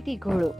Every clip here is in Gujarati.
તીતી ઘોડો.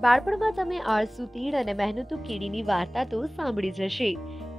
બાળપણમાં તમે આળસુ તીડ અને મહેનતુ કીડીની વાર્તા તો સાંભળી જ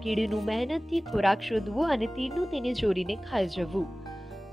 કીડીનું મહેનતથી ખોરાક શોધવું અને તીડનું તેને ચોરીને ખાઈ જવું.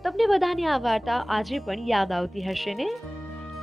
તમને બધાને આ વાર્તા આજે પણ યાદ આવતી હશે ને?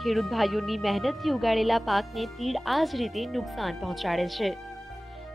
ખેડૂત ભાઈઓની મહેનતથી ઉગાડેલા પાકને તીડ આ જ રીતે નુકસાન પહોંચાડે છે.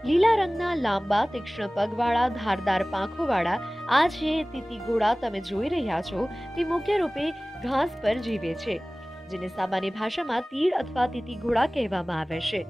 લીલા રંગના લાંબા તીક્ષ્ણ પગવાળા, ધારદાર પાંખોવાળા, આ જે તીતી ઘોડા તમે જોઈ રહ્યા છો, તે મુખ્ય રૂપે ઘાસ પર જીવે છે. જેને સામાન્ય ભાષામાં તીડ અથવા તીતી ઘોડા કહેવામાં આવે છે.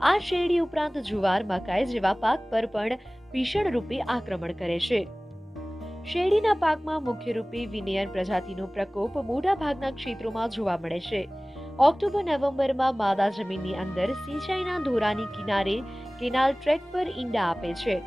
આ શેરડી ઉપરાંત જુવાર, મકાઈ જેવા પાક પર પણ ભીષણ રૂપે આક્રમણ કરે છે. શેરડીના પાકમાં મુખ્ય રૂપે વિનયન પ્રજાતિનો પ્રકોપ મોટા ભાગના ક્ષેત્રોમાં જોવા મળે છે. ઓક્ટોબર, નવેમ્બરમાં માદા જમીનની અંદર સિંચાઈના ધોરાની કિનારે કેનાલ ટ્રેક પર ઈંડા આપે છે.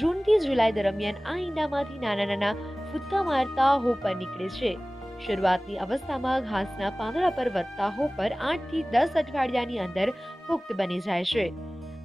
જૂનથી જુલાઈ દરમિયાન આ ઈંડામાંથી નાના નાના ફૂદકા મારતા હોપર નીકળે છે. શરૂઆતની અવસ્થામાં ઘાસના પાંદડા પર વધતા હોપર આઠથી દસ અઠવાડિયાની અંદર પુખ્ત બની જાય છે.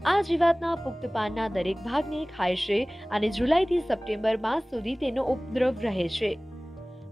આ જીવાતના પુખ્ત પાનના દરેક ભાગને ખાય છે અને જુલાઈથી સપ્ટેમ્બર માસ સુધી તેનો ઉપદ્રવ રહે છે.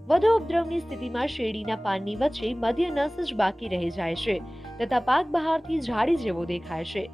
વધુ ઉપદ્રવની સ્થિતિમાં શેરડીના પાનની વચ્ચે મધ્ય નસ જ બાકી રહી જાય છે તથા પાક બહારથી ઝાડી જેવો દેખાય છે.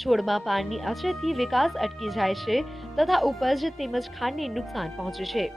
છોડમાં પાનની અછતથી વિકાસ અટકી જાય છે તથા ઉપજ તેમજ ખાંડને નુકસાન પહોંચે છે.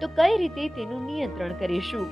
તો કઈ રીતે તેનું નિયંત્રણ કરીશું?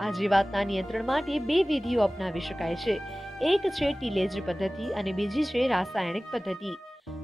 આ જીવાતના નિયંત્રણ માટે બે વિધિઓ અપનાવી શકાય છે. એક છે ટીલેજ પદ્ધતિ અને બીજી છે રાસાયણિક પદ્ધતિ.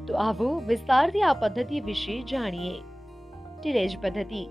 તો આવો વિસ્તારથી આ પદ્ધતિ વિશે જાણીએ. ટીલેજ પદ્ધતિ.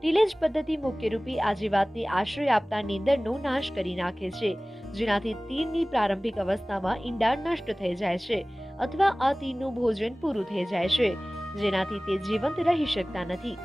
ટીલેજ પદ્ધતિ મુખ્ય રૂપે આ જીવાતને આશ્રય આપતા નીંદરનો નાશ કરી નાખે છે, જેનાથી તીરની પ્રારંભિક અવસ્થામાં ઈંડા નષ્ટ થઈ જાય છે અથવા આ તીરનું ભોજન પૂરું થઈ જાય છે, જેનાથી તે જીવંત રહી શકતા નથી.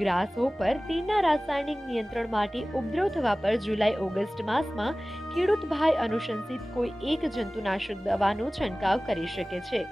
ગ્રાસ હોપર તીડના રાસાયણિક નિયંત્રણ માટે ઉપદ્રવ થવા પર જુલાઈ, ઓગસ્ટ માસમાં ખેડૂત ભાઈ અનુશંસિત કોઈ એક જંતુનાશક દવાનો છંટકાવ કરી શકે છે.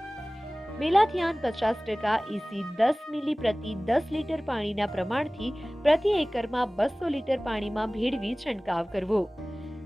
મેલાથિયાન પચાસ ટકા ઈસી દસ મિલી પ્રતિ દસ લીટર પાણીના પ્રમાણથી પ્રતિ એકરમાં બસો લીટર પાણીમાં ભેળવી છંટકાવ કરવો.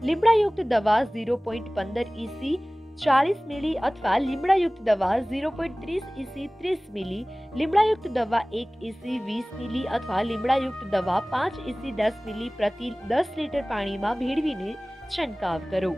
લીમડાયુક્ત દવા ઝીરો પોઈન્ટ પંદર ઈસી ચાલીસ મિલી અથવા લીમડાયુક્ત દવા ઝીરો પોઈન્ટ ત્રીસ ઈસી ત્રીસ મિલી, લીમડાયુક્ત દવા એક ઇસી વીસ મિલી અથવા લીમડાયુક્ત દવા પાંચ ઈસી દસ મિલી પ્રતિ દસ લીટર પાણીમાં ભેળવીને છંટકાવ કરો.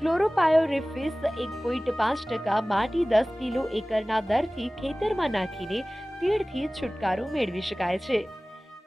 ક્લોરોપાયોરિફિસ એક પોઈન્ટ પાંચ ટકા માટી દસ કિલો એકરના દરથી ખેતરમાં નાખીને તીડથી છુટકારો મેળવી શકાય છે.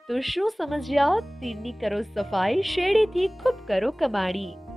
તો શું સમજ્યા? તીડની કરો સફાઈ, શેરડીથી ખૂબ કરો કમાણી.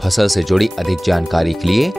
फ़सल से जुड़ी अधिक जानकारी के लिए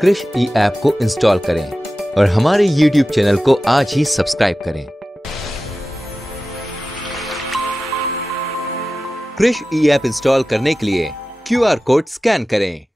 कृषि ऐप को इंस्टॉल करें और हमारे यूट्यूब चैनल को आज ही सब्सक्राइब करें। कृषि ई ऐप इंस्टॉल करने के लिए क्यू आर कोड स्कैन करें।